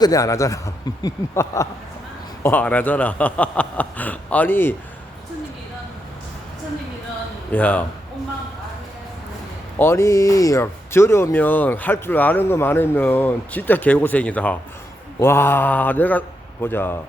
근데 안 하잖아. 어, 안 하잖아. 아니, 부처님이 부처님이 야. 아니, 저려면 할 줄 아는 거 많으면 진짜 개고생이다. 와, 내가, 보자.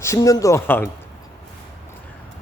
10년 동안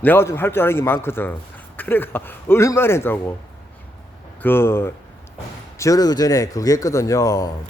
내가 좀 할 줄 아는 게 많거든. 그래가 얼마나 했다고. 그, 저러기 전에 그게 했거든요.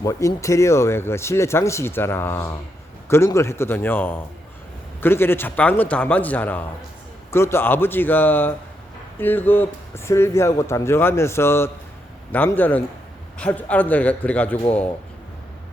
뭐 인테리어 왜그 실내 장식 있잖아. 그런 걸 했거든요. 그렇게 이렇게 잡다한 건 다 만지잖아. 그것도 아버지가 1급 설비하고 담정하면서 남자는 할 줄 알았다 그래가지고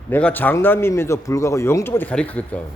내가 장남임에도 불구하고 영주까지 가르쳤거든.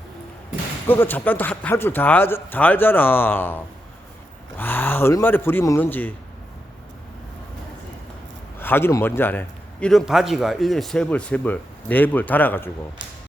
그거 잡다한 할줄 다, 다 알잖아. 와, 얼마나 불이 먹는지. 하기는 뭔지 안 해. 이런 바지가 1년에 세 벌 세 벌, 네 벌 달아가지고.